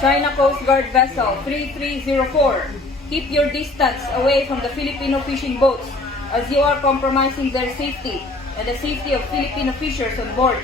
China Coast Guard vessel 3304. Keep your distance away from the Filipino fishing boats as you are compromising their safety and the safety of Filipino fishers on board.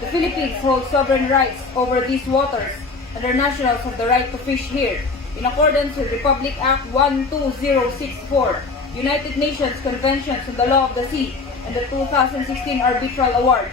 The Philippines hold sovereign rights over these waters and their nationals have the right to fish here in accordance with Republic Act 12064, United Nations Conventions on the Law of the Sea, and the 2016 Arbitral Award.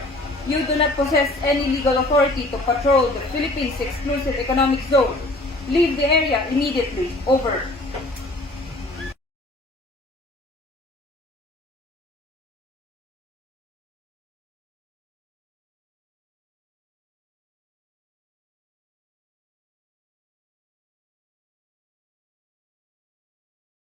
You do not possess any legal authority to patrol the Philippines exclusive economic zone. Leave the area immediately. Over.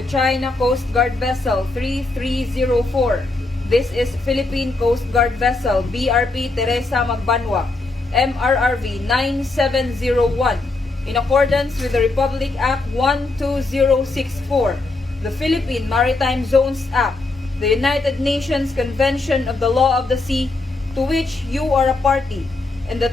To China Coast Guard Vessel 3304. This is Philippine Coast Guard Vessel BRP Teresa Magbanwa, MRRV 9701. In accordance with the Republic Act 12064, the Philippine Maritime Zones Act, the United Nations Convention of the Law of the Sea, to which you are a party, and the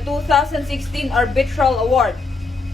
2016 Arbitral Award,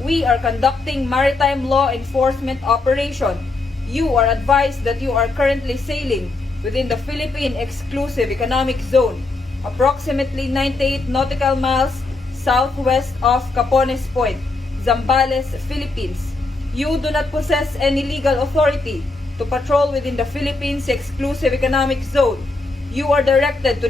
we are conducting maritime law enforcement operation. You are advised that you are currently sailing within the Philippine Exclusive Economic Zone, approximately 98 nautical miles southwest of Capones Point, Zambales, Philippines. You do not possess any legal authority to patrol within the Philippines Exclusive Economic Zone. You are directed to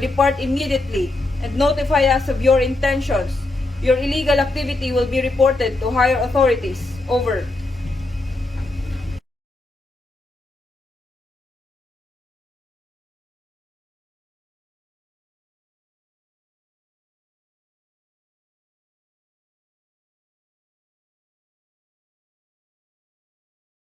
depart immediately and notify us of your intentions. Your illegal activity will be reported to higher authorities. Over.